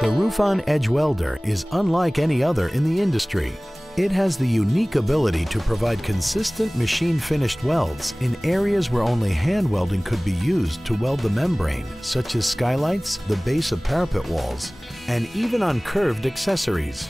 The RoofOn Edge welder is unlike any other in the industry. It has the unique ability to provide consistent machine finished welds in areas where only hand welding could be used to weld the membrane, such as skylights, the base of parapet walls, and even on curved accessories.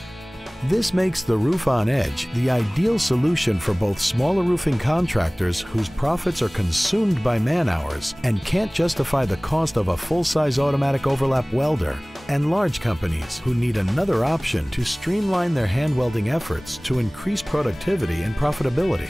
This makes the RoofOn Edge the ideal solution for both smaller roofing contractors whose profits are consumed by man hours and can't justify the cost of a full-size automatic overlap welder and large companies who need another option to streamline their hand welding efforts to increase productivity and profitability.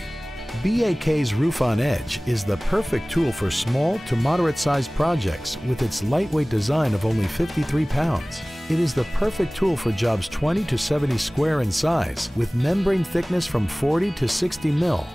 BAK's RoofOn Edge is the perfect tool for small to moderate sized projects with its lightweight design of only 53 pounds. It is the perfect tool for jobs 20 to 70 square in size with membrane thickness from 40 to 60 mil.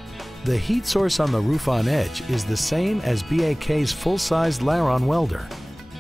The heat source on the RoofOn Edge is the same as BAK's full-sized LarOn welder,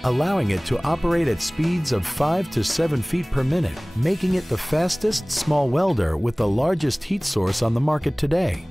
allowing it to operate at speeds of 5 to 7 feet per minute, making it the fastest small welder with the largest heat source on the market today.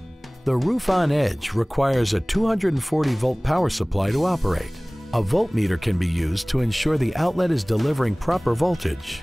The RoofOn Edge requires a 240 volt power supply to operate. A voltmeter can be used to ensure the outlet is delivering proper voltage.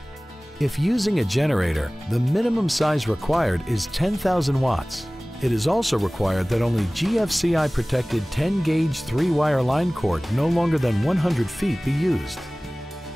If using a generator, the minimum size required is 10,000 watts. It is also required that only GFCI protected 10 gauge 3 wire line cord no longer than 100 feet be used.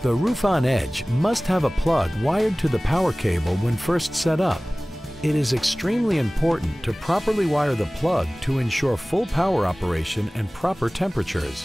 The RoofOn Edge must have a plug wired to the power cable when first set up. It is extremely important to properly wire the plug to ensure full power operation and proper temperatures.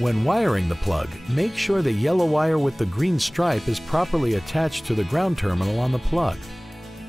When wiring the plug, make sure the yellow wire with the green stripe is properly attached to the ground terminal on the plug.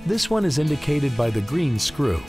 This one is indicated by the green screw.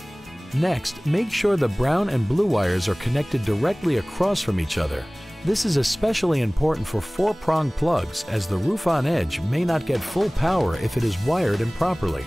Next, make sure the brown and blue wires are connected directly across from each other. This is especially important for four-prong plugs as the RoofOn Edge may not get full power if it is wired improperly.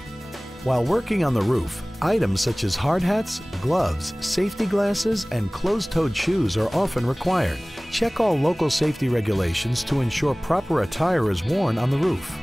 While working on the roof, items such as hard hats, gloves, safety glasses, and closed-toed shoes are often required. Check all local safety regulations to ensure proper attire is worn on the roof.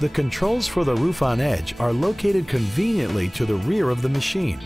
The controls for the RoofOn Edge are located conveniently to the rear of the machine.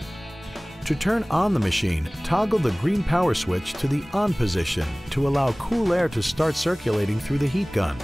To turn on the machine, toggle the green power switch to the on position to allow cool air to start circulating through the heat gun.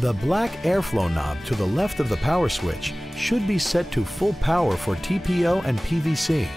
The black airflow knob to the left of the power switch should be set to full power for TPO and PVC.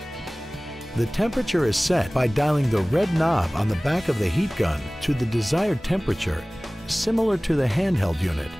The temperature is set by dialing the red knob on the back of the heat gun to the desired temperature, similar to the handheld unit.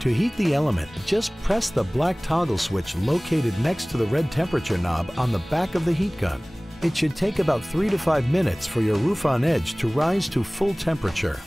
To heat the element, just press the black toggle switch located next to the red temperature knob on the back of the heat gun. It should take about 3 to 5 minutes for your RoofOn Edge to rise to full temperature.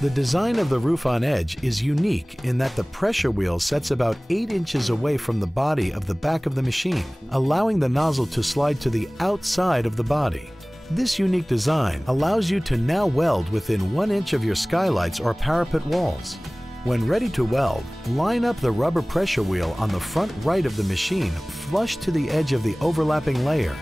The design of the RoofOn Edge is unique in that the pressure wheel sets about 8 inches away from the body of the back of the machine, allowing the nozzle to slide to the outside of the body. This unique design allows you to now weld within 1 inch of your skylights or parapet walls. When ready to weld, line up the rubber pressure wheel on the front right of the machine flush to the edge of the overlapping layer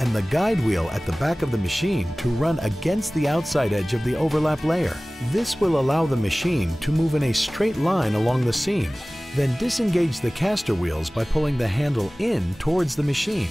and the guide wheel at the back of the machine to run against the outside edge of the overlap layer. This will allow the machine to move in a straight line along the seam. Then disengage the caster wheels by pulling the handle in towards the machine.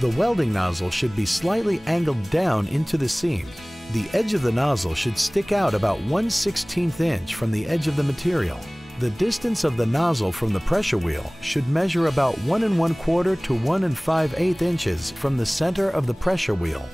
The welding nozzle should be slightly angled down into the seam the edge of the nozzle should stick out about 1 16th inch from the edge of the material. The distance of the nozzle from the pressure wheel should measure about 1 and 1 quarter to 1 and 5 8 inches from the center of the pressure wheel.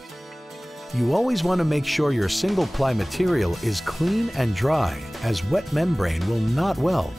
You always want to make sure your single ply material is clean and dry as wet membrane will not weld.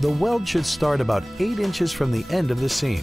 The weld should start about 8 inches from the end of the seam.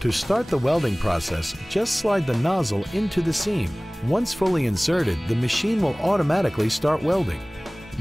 To start the welding process, just slide the nozzle into the seam. Once fully inserted, the machine will automatically start welding.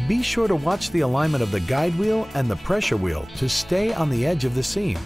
Be sure to watch the alignment of the guide wheel and the pressure wheel to stay on the edge of the seam.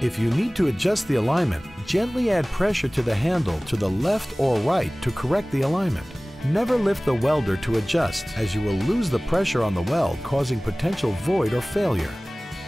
If you need to adjust the alignment, gently add pressure to the handle to the left or right to correct the alignment. Never lift the welder to adjust as you will lose the pressure on the weld causing potential void or failure.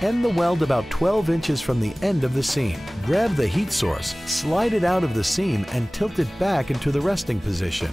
End the weld about 12 inches from the end of the seam. Grab the heat source, slide it out of the seam and tilt it back into the resting position.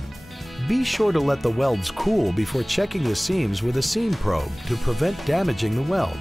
Be sure to let the welds cool before checking the seams with a seam probe to prevent damaging the weld.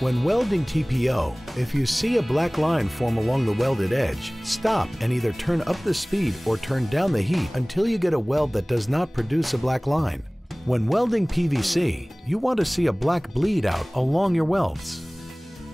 When welding TPO, if you see a black line form along the welded edge, stop and either turn up the speed or turn down the heat until you get a weld that does not produce a black line. When welding PVC, you want to see a black bleed out along your welds.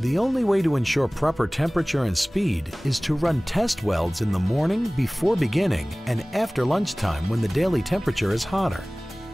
The only way to ensure proper temperature and speed is to run test welds in the morning before beginning and after lunchtime when the daily temperature is hotter.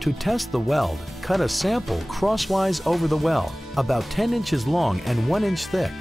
To test the weld, cut a sample crosswise over the weld, about 10 inches long and 1 inch thick.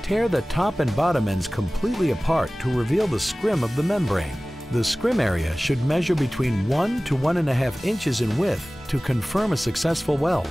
Tear the top and bottom ends completely apart to reveal the scrim of the membrane. The scrim area should measure between 1 to 1.5 inches in width to confirm a successful weld.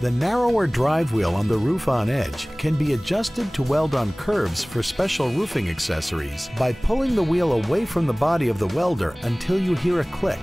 The narrower drive wheel on the RoofOn Edge can be adjusted to weld on curves for special roofing accessories by pulling the wheel away from the body of the welder until you hear a click.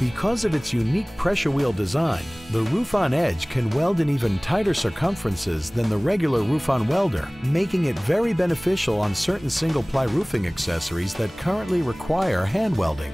Because of its unique pressure wheel design, the RoofOn Edge can weld in even tighter circumferences than the regular RoofOn welder, making it very beneficial on certain single ply roofing accessories that currently require hand welding.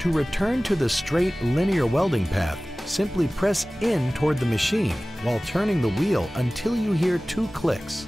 To return to the straight linear welding path, simply press in toward the machine while turning the wheel until you hear two clicks.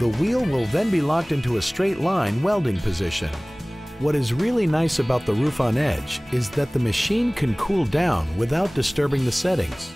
The wheel will then be locked into a straight line welding position. What is really nice about the RoofOn Edge is that the machine can cool down without disturbing the settings.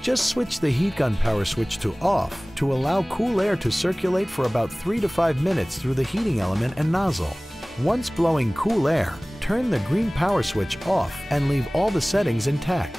Just switch the heat gun power switch to off to allow cool air to circulate for about 3 to 5 minutes through the heating element and nozzle. Once blowing cool air, turn the green power switch off and leave all the settings intact.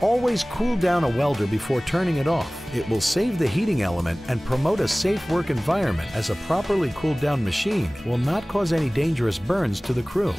Always cool down a welder before turning it off. It will save the heating element and promote a safe work environment as a properly cooled down machine will not cause any dangerous burns to the crew.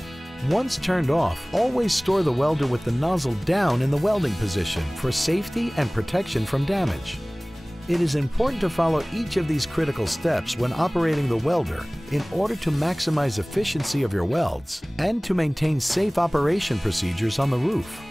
Once turned off, always store the welder with the nozzle down in the welding position for safety and protection from damage. It is important to follow each of these critical steps when operating the welder in order to maximize efficiency of your welds and to maintain safe operation procedures on the roof.